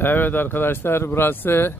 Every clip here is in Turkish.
Evet arkadaşlar burası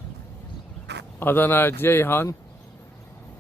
Adana Ceyhan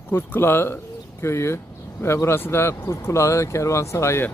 Kurtkulağı köyü ve burası da Kurtkulağı Kervansarayı.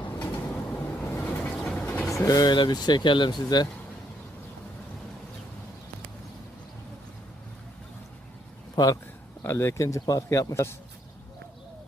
Şöyle bir çekelim size. Park, Ali Ekinci Parkı yapmışlar.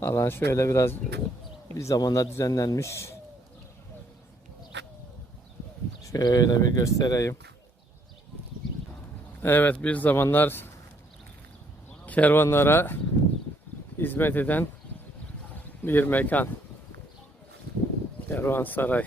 Alan şöyle biraz bir zamanlar düzenlenmiş. Şöyle bir göstereyim. Evet bir zamanlar kervanlara hizmet eden bir mekan. Kervansaray.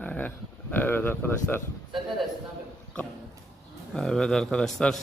Ee, Evet arkadaşlar. Evet arkadaşlar.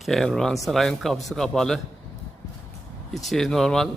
Kervansaray'ın kapısı kapalı. İçi normal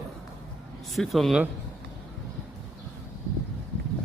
sütunlu.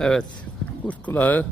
Evet. Kurt kulağı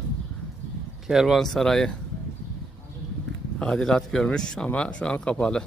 Kervansarayı tadilat görmüş ama şu an kapalı.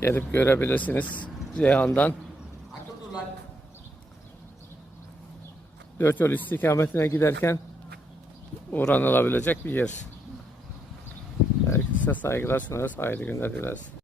Gelip görebilirsiniz Ceyhan'dan. Dört yol istikametine giderken uğranılabilecek bir yer. Herkese saygılar sunarız. Hayırlı günler dileriz.